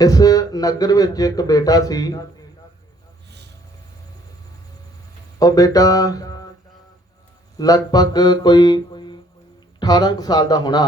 ਇਸ ਨਗਰ ਵਿੱਚ ਇੱਕ ਬੇਟਾ ਸੀ। ਉਹ ਬੇਟਾ ਲਗਭਗ ਕੋਈ 18 ਸਾਲ ਦਾ ਹੋਣਾ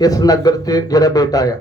ਇਸ ਨਗਰ 'ਚ ਜਿਹੜਾ ਬੇਟਾ ਆ।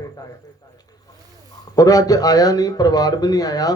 ਔਰ ਅੱਜ ਆਇਆ ਨਹੀਂ, ਪਰਿਵਾਰ ਵੀ ਨਹੀਂ ਆਇਆ।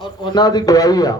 ਔਰ ਉਹਨਾਂ ਦੀ ਗਵਾਹੀ ਆ।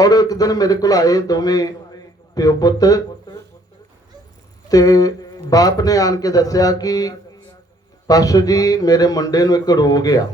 ਔਰ ਇੱਕ ਦਿਨ ਮੇਰੇ ਕੋਲ ਆਏ ਦੋਵੇਂ ਪਿਓ ਪੁੱਤ। ਤੇ ਬਾਪ ਨੇ ਆਣ ਕੇ ਦੱਸਿਆ ਕਿ ਪਾਸ਼ੋ ਜੀ, ਮੇਰੇ ਮੁੰਡੇ ਨੂੰ ਇੱਕ ਰੋਗ ਆ।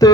ਤੇ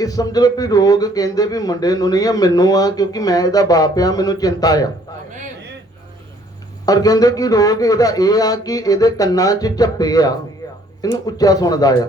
ਇਹ ਸਮਝ ਲਓ ਵੀ ਰੋਗ ਕਹਿੰਦੇ ਵੀ ਮੁੰਡੇ ਨੂੰ ਨਹੀਂ ਆ, ਮੈਨੂੰ ਆ, ਕਿਉਂਕਿ ਮੈਂ ਇਹਦਾ ਬਾਪ ਆ, ਮੈਨੂੰ ਚਿੰਤਾ ਆ। ਔਰ ਕਹਿੰਦੇ ਕਿ ਰੋਗ ਇਹਦਾ ਇਹ ਆ ਕਿ ਇਹਦੇ ਕੰਨਾਂ 'ਚ ਝੱਪੇ ਆ। ਇਹਨੂੰ ਉੱਚਾ ਸੁਣਦਾ ਆ।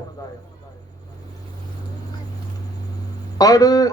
ਔਰ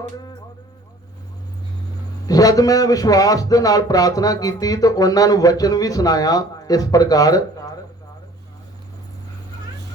ਜਦ ਮੈਂ ਵਿਸ਼ਵਾਸ ਦੇ ਨਾਲ ਪ੍ਰਾਰਥਨਾ ਕੀਤੀ ਤਾਂ ਉਹਨਾਂ ਨੂੰ ਵਚਨ ਵੀ ਸੁਣਾਇਆ ਇਸ ਪ੍ਰਕਾਰ।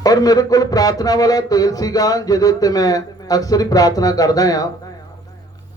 ਔਰ ਮੇਰੇ ਕੋਲ ਪ੍ਰਾਰਥਨਾ ਵਾਲਾ ਤੇਲ ਸੀਗਾ, ਜਿਹਦੇ ਉੱਤੇ ਮੈਂ ਅਕਸਰ ਹੀ ਪ੍ਰਾਰਥਨਾ ਕਰਦਾ ਆ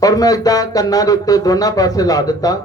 ਔਰ ਮੈਂ ਇਦਾਂ ਕੰਨਾਂ ਦੇ ਉੱਤੇ ਦੋਨਾਂ ਪਾਸੇ ਲਾ ਦਿੱਤਾ।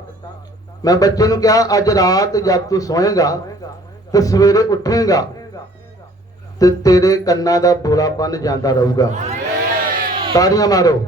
ਮੈਂ ਬੱਚੇ ਨੂੰ ਕਿਹਾ, ਅੱਜ ਰਾਤ ਜਦ ਤੂੰ ਸੋਏਗਾ ਤੇ ਸਵੇਰੇ ਉੱਠੇਗਾ ਤੇ ਤੇਰੇ ਕੰਨਾਂ ਦਾ ਬੋਲਾਪਨ ਜਾਂਦਾ ਰਹੂਗਾ। ਤਾੜੀਆਂ ਮਾਰੋ।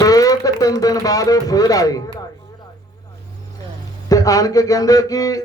ਦੋ ਤਿੰਨ ਦਿਨ ਬਾਅਦ ਉਹ ਫੇਰ ਆਏ। ਤੇ ਆਣ ਕੇ ਕਹਿੰਦੇ ਕਿ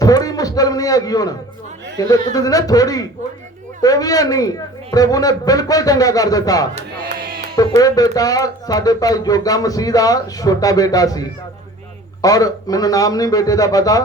ਥੋੜੀ ਮੁਸ਼ਕਲ ਨਹੀਂ ਹੈਗੀ ਹੁਣ। ਕਹਿੰਦੇ ਇੱਕ ਦਿਨ ਨਾ ਥੋੜੀ ਉਹ ਵੀ ਹੈ ਨਹੀਂ। ਪ੍ਰਭੂ ਨੇ ਬਿਲਕੁਲ ਚੰਗਾ ਕਰ ਦਿੱਤਾ। ਤੇ ਉਹ ਬੇਟਾ ਸਾਡੇ ਭਾਈ ਜੋਗਾ ਮਸੀਹ ਦਾ ਛੋਟਾ ਬੇਟਾ ਸੀ। ਔਰ ਮੈਨੂੰ ਨਾਮ ਨਹੀਂ ਬੇਟੇ ਦਾ ਪਤਾ।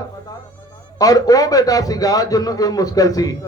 ਔਰ ਉਹ ਬੇਟਾ ਸੀਗਾ ਜਿਹਨੂੰ ਇਹ ਮੁਸ਼ਕਲ ਸੀ।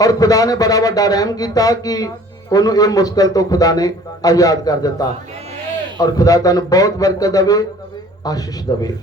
ਔਰ ਖੁਦਾ ਨੇ ਬੜਾ ਵੱਡਾ ਰਹਿਮ ਕੀਤਾ ਕਿ ਉਹਨੂੰ ਇਹ ਮੁਸ਼ਕਲ ਤੋਂ ਖੁਦਾ ਨੇ ਆਜ਼ਾਦ ਕਰ ਦਿੱਤਾ। ਔਰ ਖੁਦਾ ਤੁਹਾਨੂੰ ਬਹੁਤ ਬਰਕਤ ਦੇਵੇ, ਆਸ਼ੀਸ਼ ਦੇਵੇ।